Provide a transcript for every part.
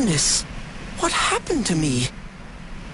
goodness! What happened to me?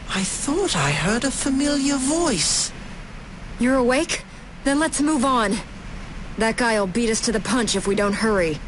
I thought I heard a familiar voice. You're awake? Then let's move on. That guy'll beat us to the punch if we don't hurry.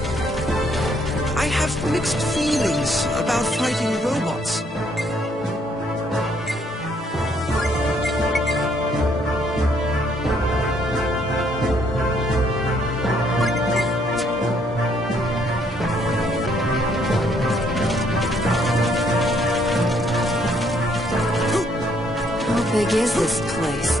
Big is this place?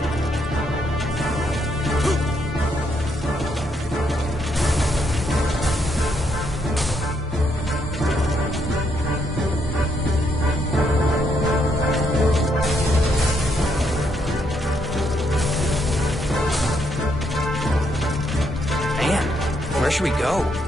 Where should we go?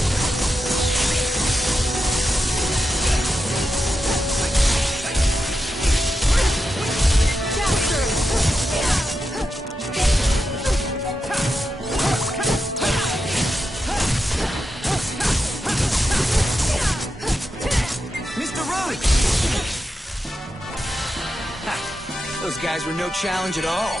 Those guys were no challenge at all.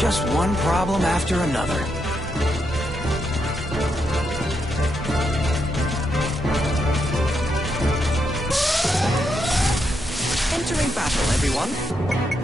Just one problem after another. Entering battle, everyone.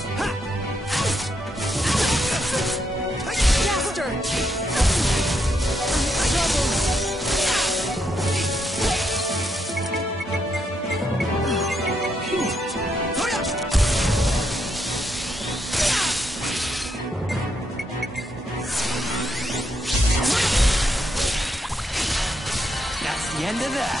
That's the end of that.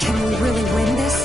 Can we really win this?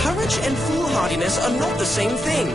Courage and foolhardiness are not the same thing.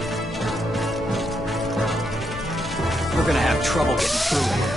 We're gonna have trouble getting through here.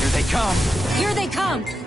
Here they come. Here they come!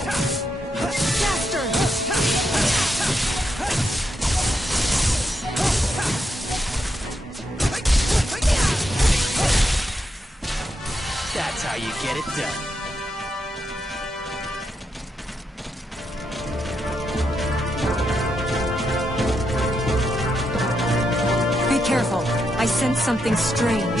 Sense something strange.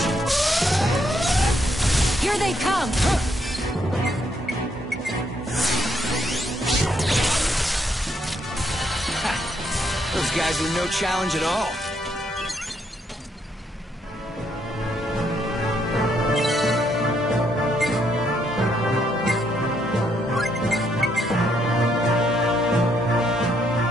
Here they come! Those guys were no challenge at all.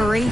Hurry.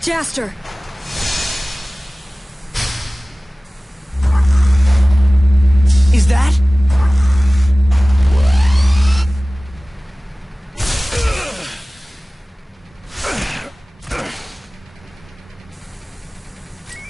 Jaster! Is that?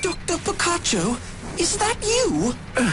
Dr. Pocacchio, is that you? Uh,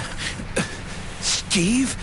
Steve?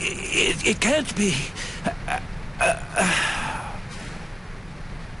It, it can't be.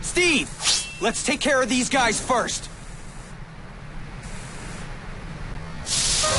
Steve! Let's take care of these guys first.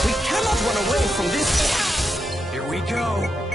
We cannot run away from this. Here we go.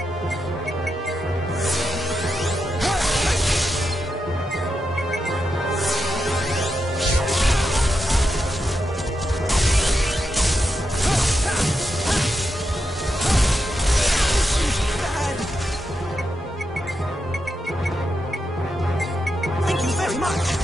Much.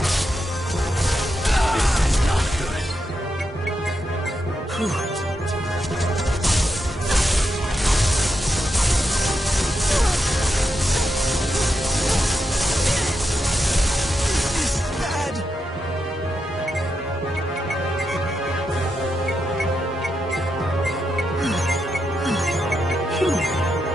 Not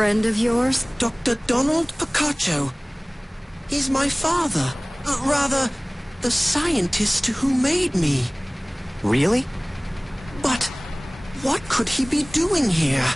Friend of yours? Dr. Donald Pocacchio. He's my father. Uh, rather, the scientist who made me. Really? But what could he be doing here?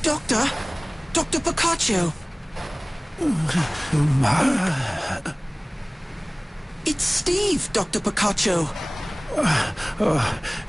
Doctor, Dr. Pocacchio. It's Steve, Dr. Pocacchio.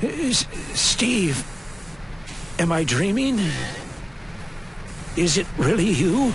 S- Steve, am I dreaming? Is it really you?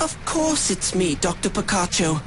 Of course it's me, Dr. Pocacchio.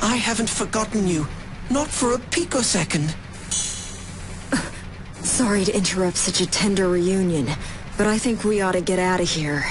I haven't forgotten you. Not for a picosecond. Sorry to interrupt such a tender reunion, but I think we ought to get out of here.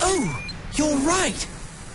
Oh, you're right.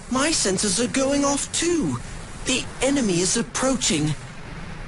My sensors are going off too. The enemy is approaching.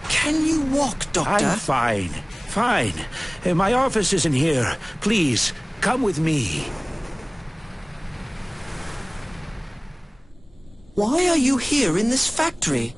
Can you walk, Doctor? I'm fine. Fine. Uh, My office isn't here. Please, come with me. Why are you here in this factory?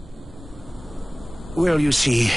Well, you see,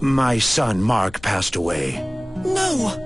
my son Mark passed away. No!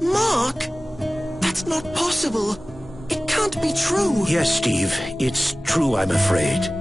Mark! That's not possible. It can't be true. Yes, Steve, it's true, I'm afraid.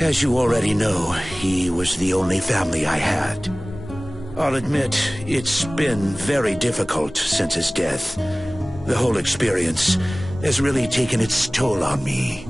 As you already know, he was the only family I had. I'll admit, it's been very difficult since his death. The whole experience has really taken its toll on me.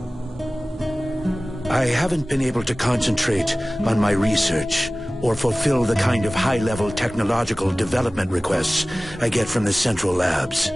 I haven't been able to concentrate on my research or fulfill the kind of high-level technological development requests I get from the central labs.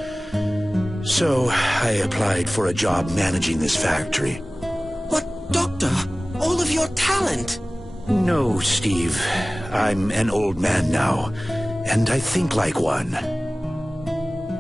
So I applied for a job managing this factory. But, Doctor, all of your talent. No, Steve. I'm an old man now, and I think like one.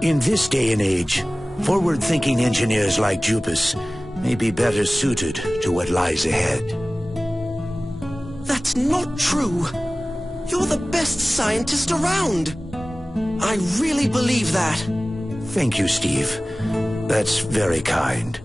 In this day and age, forward-thinking engineers like Jupis may be better suited to what lies ahead. That's not true. You're the best scientist around. I really believe that. Thank you, Steve. That's very kind.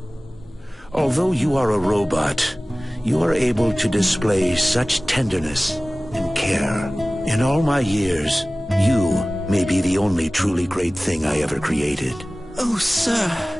Although you are a robot, you are able to display such tenderness and care. In all my years, you may be the only truly great thing I ever created. Oh, sir.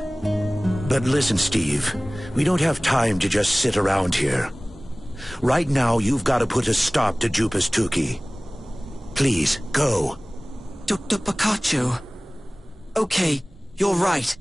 But listen, Steve, we don't have time to just sit around here. Right now, you've got to put a stop to Jupis Tooki. Please, go. Dr. Pocacchio. Okay, you're right.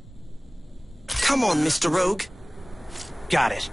Come on, Mr. Rogue. Got it.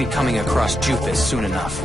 Be coming across Jupis soon enough.